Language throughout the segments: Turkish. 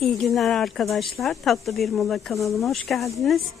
İyi günler arkadaşlar. Tatlı Bir Mola kanalıma hoş geldiniz.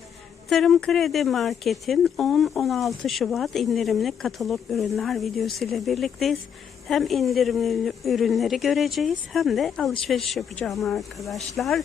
Tarım Kredi Market'in 10-16 Şubat indirimli katalog ürünler videosu ile birlikteyiz. Hem indirimli ürünleri göreceğiz hem de alışveriş yapacağım arkadaşlar.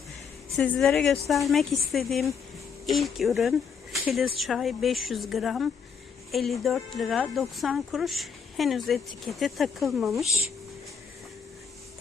Sizlere göstermek istediğim ilk ürün Filiz çay 500 gram 54 lira 90 kuruş. Henüz etiketi takılmamış.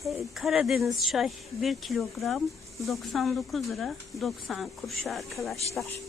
Ee, Karadeniz çay 1 kilogram 99 lira 90 kuruş arkadaşlar.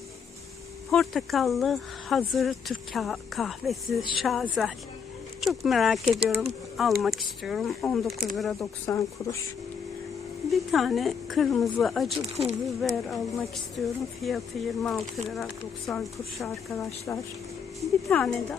Portakallı hazır Türk ka- kahvesi şazel. Çok merak ediyorum. Almak istiyorum. 19 lira 90 kuruş. Bir tane kırmızı acı pul biber almak istiyorum. Fiyatı 26 lira 90 kuruş arkadaşlar. Bir tane de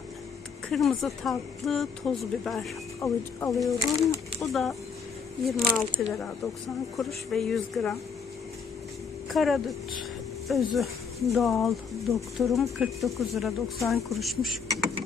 kırmızı tatlı toz biber alı- alıyorum. O da 26 lira 90 kuruş ve 100 gram. Karadut özü doğal doktorum 49 lira 90 kuruşmuş.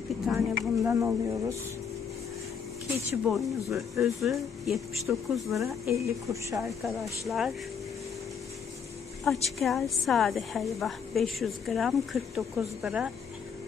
Bir tane bundan alıyoruz. Keçi boynuzu özü 79 lira 50 kuruş arkadaşlar. Açgel sade helva 500 gram 49 lira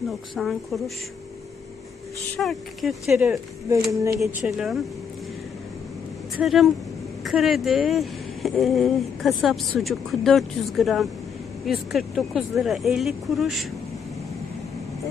90 kuruş. Şarküteri bölümüne geçelim. Tarım kredi e, kasap sucuk 400 gram 149 lira 50 kuruş. E,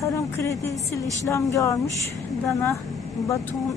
tarım kredisi işlem görmüş dana baton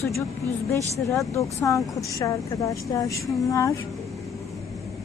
sucuk 105 lira 90 kuruş arkadaşlar şunlar.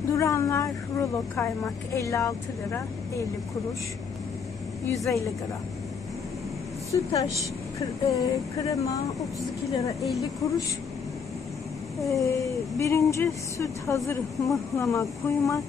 Duranlar rulo kaymak 56 lira 50 kuruş 150 gram. Sütaş e, krema 32 lira 50 kuruş. E, birinci süt hazır mıhlama kuymak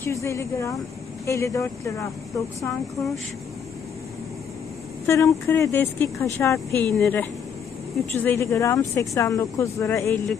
250 gram 54 lira 90 kuruş. Tarım kredi eski kaşar peyniri 350 gram 89 lira 50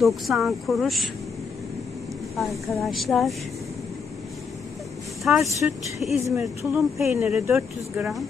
90 kuruş. Arkadaşlar Tar süt İzmir tulum peyniri 400 gram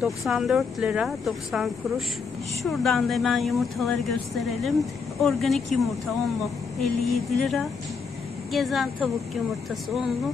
94 lira 90 kuruş. Şuradan da hemen yumurtaları gösterelim. Organik yumurta onlu 57 lira. Gezen tavuk yumurtası onlu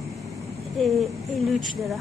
e, 53 lira.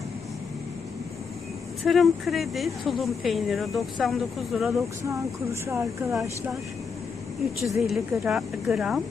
Tarım kredi tulum peyniri 99 lira 90 kuruş arkadaşlar. 350 gra- gram.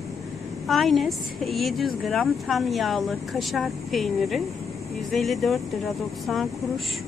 Aynes 700 gram tam yağlı kaşar peyniri 154 lira 90 kuruş.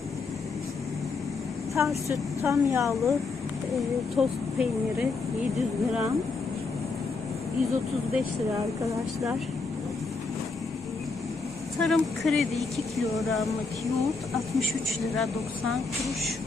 Tar süt tam yağlı e, tost peyniri 700 gram 135 lira arkadaşlar. Tarım kredi 2 kilogramlık yoğurt 63 lira 90 kuruş.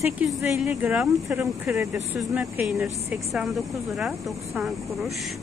850 gram tarım kredi süzme peynir 89 lira 90 kuruş.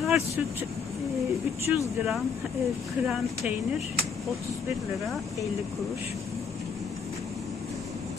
Tar süt e, 300 gram e, krem peynir 31 lira 50 kuruş.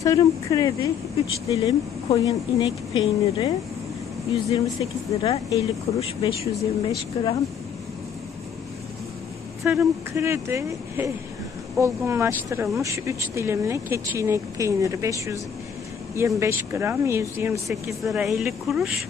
Tarım kredi 3 dilim koyun inek peyniri 128 lira 50 kuruş 525 gram. Tarım kredi olgunlaştırılmış 3 dilimli keçi inek peyniri 525 gram 128 lira 50 kuruş.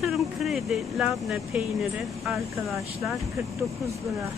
Tarım kredi labne peyniri arkadaşlar 49 lira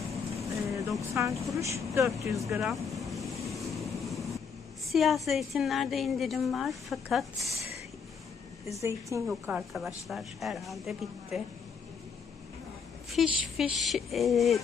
eh, 90 kuruş 400 gram. Siyah zeytinlerde indirim var fakat zeytin yok arkadaşlar. Herhalde bitti. Fiş fiş e,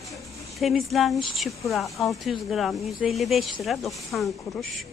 temizlenmiş çipura 600 gram 155 lira 90 kuruş.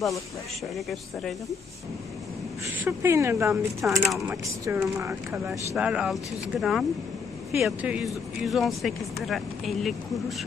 Balıkları şöyle gösterelim. Şu peynirden bir tane almak istiyorum arkadaşlar. 600 gram. Fiyatı 100 118 lira 50 kuruş.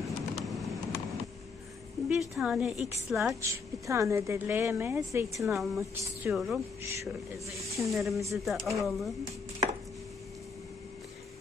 Tane X large, bir tane de LM zeytin almak istiyorum. Şöyle zeytinlerimizi de alalım.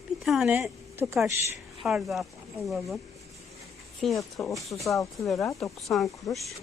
Bir tane Tokaş hardal alalım. Fiyatı 36 lira 90 kuruş.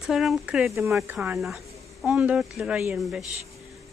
Tarım kredi makarna 14 lira 25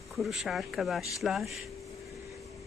kuruş arkadaşlar.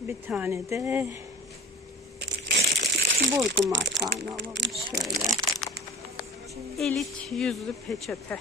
Bir tane de burgu makarna alalım şöyle. Elit yüzlü peçete.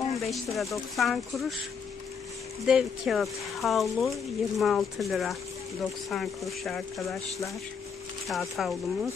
15 lira 90 kuruş. Dev kağıt havlu 26 lira 90 kuruş arkadaşlar. Kağıt havlumuz.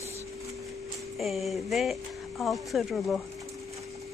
Ee, ve 6 rulo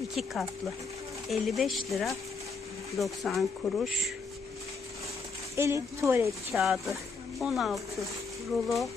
2 katlı 55 lira 90 kuruş. Elit tuvalet kağıdı 16 rulo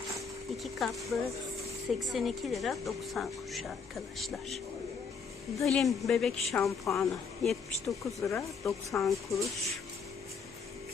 2 katlı 82 lira 90 kuruş arkadaşlar. Dalim bebek şampuanı 79 lira 90 kuruş.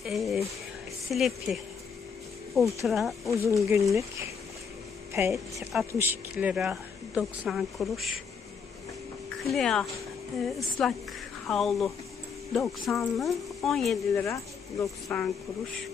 Ee, Sleepy Ultra uzun günlük pet 62 lira 90 kuruş. Clea e, ıslak havlu 90'lı 17 lira 90 kuruş.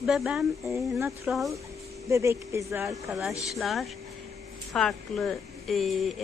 Bebem e, natural bebek bezi arkadaşlar. Farklı e,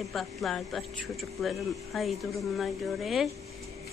ebatlarda çocukların ay durumuna göre.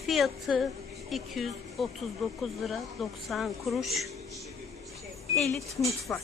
Fiyatı 239 lira 90 kuruş. Elit mutfak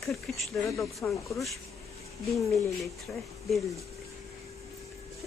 43 lira 90 kuruş. 1000 mililitre bir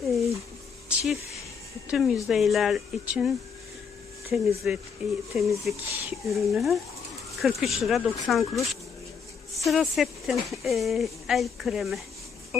e, çift tüm yüzeyler için temizlik, temizlik ürünü 43 lira 90 kuruş. Sıra Septin e, el kremi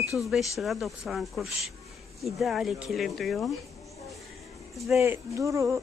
35 lira 90 kuruş. İdeal ikili diyor. Ve Duru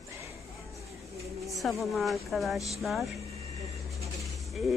sabunu arkadaşlar e,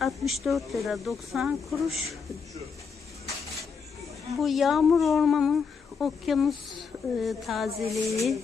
64 lira 90 kuruş. Bu yağmur ormanı okyanus e, tazeliği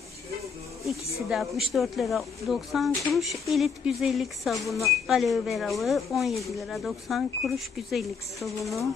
ikisi de 64 lira 90 kuruş. Elit güzellik sabunu aloe veralı 17 lira 90 kuruş. Güzellik sabunu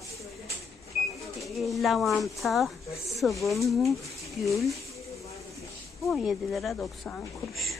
e, lavanta sabunu gül 17 lira 90 kuruş.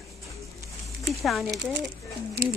Bir tane de gül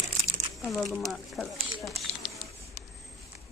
alalım arkadaşlar.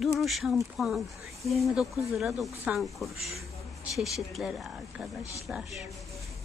Duru şampuan 29 lira 90 kuruş. Çeşitleri arkadaşlar.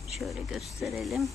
Şöyle gösterelim.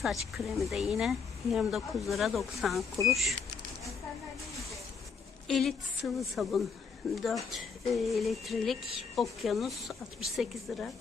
Saç kremi de yine 29 lira 90 kuruş. Elit sıvı sabun 4 e, litrelik okyanus 68 lira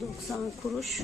90 kuruş.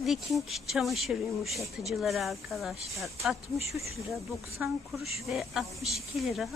Viking çamaşır yumuşatıcıları arkadaşlar 63 lira 90 kuruş ve 62 lira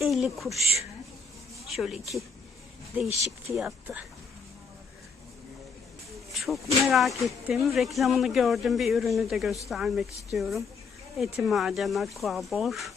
50 kuruş. Şöyle iki değişik fiyatta. Çok merak ettim. Reklamını gördüm. Bir ürünü de göstermek istiyorum. Eti maden aquabor.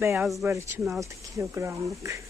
Beyazlar için 6 kilogramlık.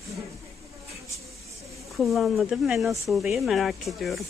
Kullanmadım ve nasıl diye merak ediyorum.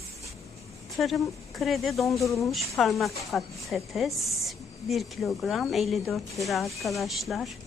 Tarım kredi dondurulmuş parmak patates 1 kilogram 54 lira arkadaşlar.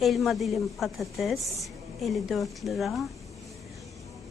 Elma dilim patates 54 lira.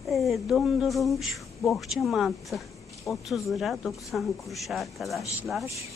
E, dondurulmuş bohça mantı 30 lira 90 kuruş arkadaşlar.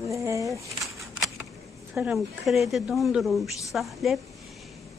Ve tarım kredi dondurulmuş sahlep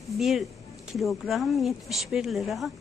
1 kilogram 71 lira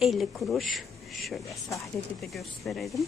50 kuruş. Şöyle sahlebi de gösterelim.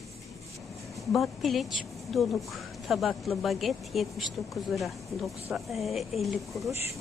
Bak piliç donuk tabaklı baget 79 lira 90, e, 50 kuruş.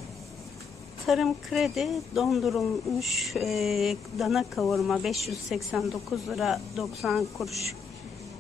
Tarım kredi dondurulmuş e, dana kavurma 589 lira 90 kuruş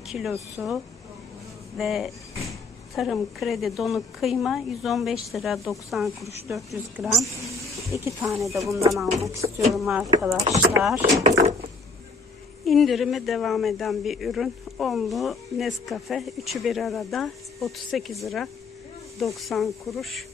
kilosu ve tarım kredi donuk kıyma 115 lira 90 kuruş 400 gram. İki tane de bundan almak istiyorum arkadaşlar. İndirime devam eden bir ürün. Onlu Nescafe. Üçü bir arada 38 lira 90 kuruş.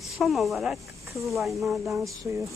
Son olarak Kızılay maden suyu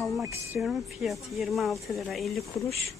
almak istiyorum. Fiyatı 26 lira 50 kuruş.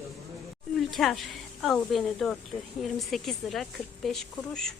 Ülker al beni dörtlü 28 lira 45 kuruş.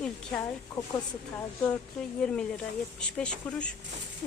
Ülker Coco Star dörtlü 20 lira 75 kuruş.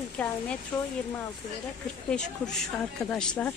Ülker Metro 26 lira 45 kuruş arkadaşlar.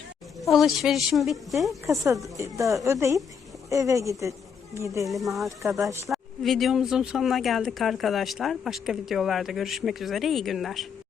Alışverişim bitti. Kasada ödeyip eve gide gidelim arkadaşlar. Videomuzun sonuna geldik arkadaşlar. Başka videolarda görüşmek üzere. İyi günler.